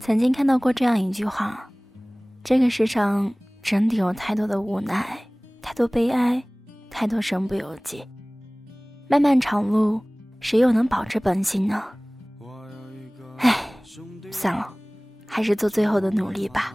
曾经看到过这样一句话：这个世上真的有太多的无奈，太多悲哀，太多身不由己。漫漫长路，谁又能保持本心呢？唉，算了，还是做最后的努力吧。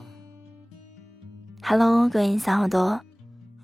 Hello，各位小耳朵，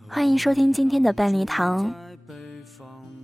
欢迎收听今天的半粒糖，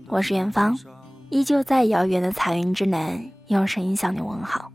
我是远方，依旧在遥远的彩云之南，用声音向你问好。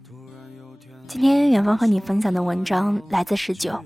今天远方和你分享的文章来自十九，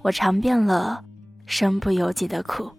我尝遍了身不由己的苦。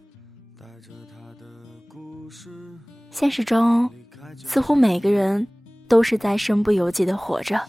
现实中，似乎每个人都是在身不由己的活着，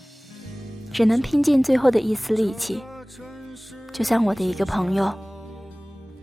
只能拼尽最后的一丝力气。就像我的一个朋友，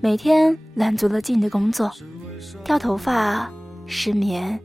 每天揽足了劲的工作，掉头发、失眠，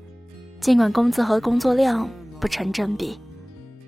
尽管工资和工作量不成正比，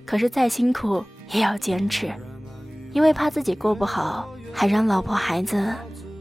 可是再辛苦。也要坚持，因为怕自己过不好，还让老婆孩子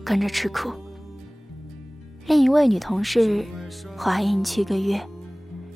跟着吃苦。另一位女同事怀孕七个月，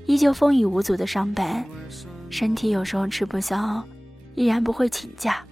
依旧风雨无阻的上班，身体有时候吃不消，依然不会请假。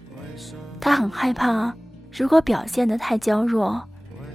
她很害怕，如果表现得太娇弱，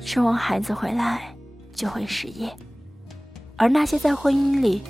生完孩子回来就会失业。而那些在婚姻里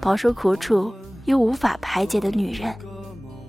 饱受苦楚又无法排解的女人。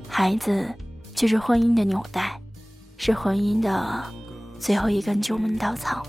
孩子就是婚姻的纽带，是婚姻的最后一根救命稻草。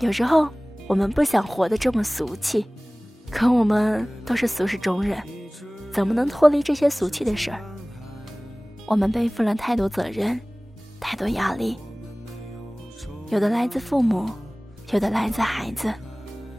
有时候我们不想活得这么俗气，可我们都是俗世中人，怎么能脱离这些俗气的事儿？我们背负了太多责任，太多压力，有的来自父母，有的来自孩子，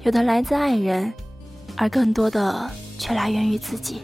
有的来自爱人，而更多的却来源于自己。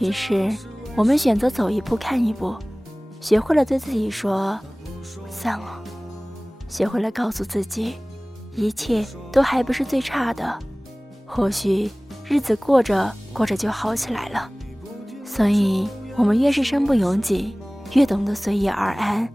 于是，我们选择走一步看一步，学会了对自己说“算了”，学会了告诉自己，一切都还不是最差的，或许日子过着过着就好起来了。所以，我们越是身不由己，越懂得随遇而安，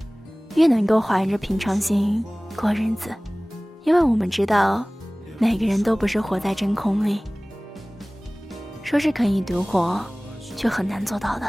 越能够怀着平常心过日子，因为我们知道，每个人都不是活在真空里。说是可以独活。是很难做到的。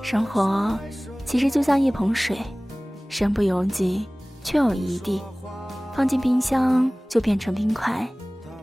生活其实就像一盆水，身不由己，却有余地。放进冰箱就变成冰块，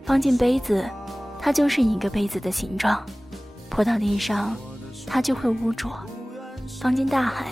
放进杯子，它就是一个杯子的形状。泼到地上，它就会污浊；放进大海，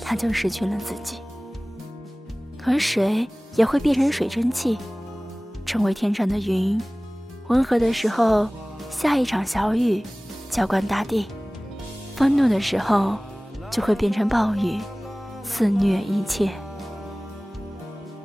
它就失去了自己。可水也会变成水蒸气，成为天上的云。温和的时候，下一场小雨。浇灌大地，愤怒的时候就会变成暴雨，肆虐一切。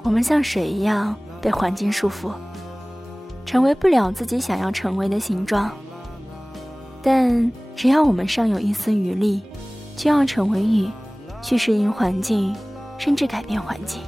我们像水一样被环境束缚，成为不了自己想要成为的形状。但只要我们尚有一丝余力，就要成为雨，去适应环境，甚至改变环境。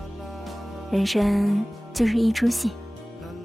人生就是一出戏，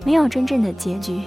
没有真正的结局。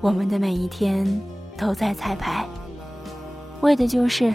我们的每一天都在彩排。为的就是，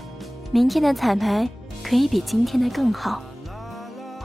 明天的彩排可以比今天的更好。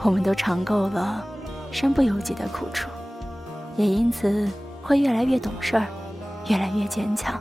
我们都尝够了身不由己的苦楚，也因此会越来越懂事儿，越来越坚强。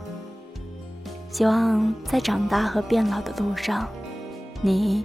希望在长大和变老的路上，你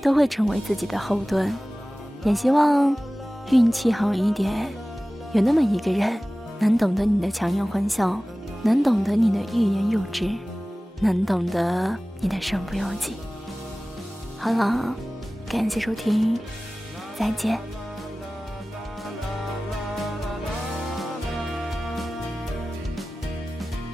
都会成为自己的后盾。也希望运气好一点，有那么一个人能懂得你的强颜欢笑，能懂得你的欲言又止。能懂得你的身不由己。好了，感谢收听，再见。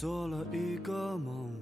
做了一个梦，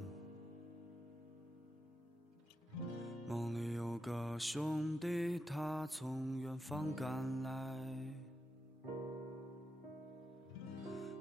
梦里有个兄弟，他从远方赶来，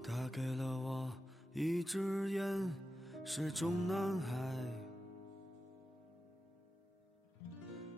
他给了我一支烟，是中南海，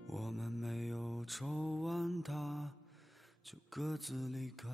我们没有抽完它。就各自离开。